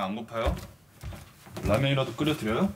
배 안 고파요? 라면이라도 끓여드려요?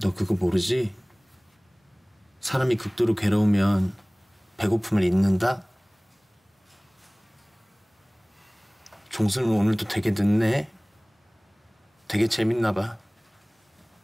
너 그거 모르지? 사람이 극도로 괴로우면 배고픔을 잊는다? 종수는 오늘도 되게 늦네. 되게 재밌나 봐.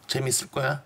재밌을 거야.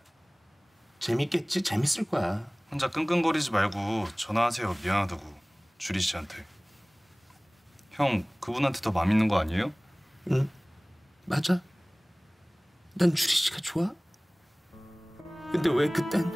재밌겠지? 재밌을 거야. 혼자 끙끙거리지 말고 전화하세요. 미안하다고 주리 씨한테. 형 그분한테 더 마음 있는 거 아니에요? 응, 맞아. 난 주리 씨가 좋아. 근데 왜 그땐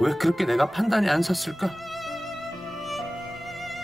왜 그렇게 내가 판단이 안 섰을까?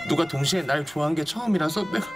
누가 동시에 날 좋아한 게 처음이라서 내가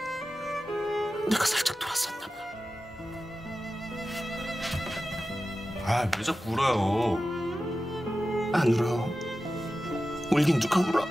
내가 살짝 돌았었나 봐. 아 왜 자꾸 울어요? 안 울어. 울긴 누가 울어?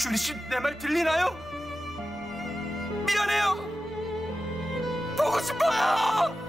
주리 씨 내 말 들리나요? 미안해요. 보고 싶어요.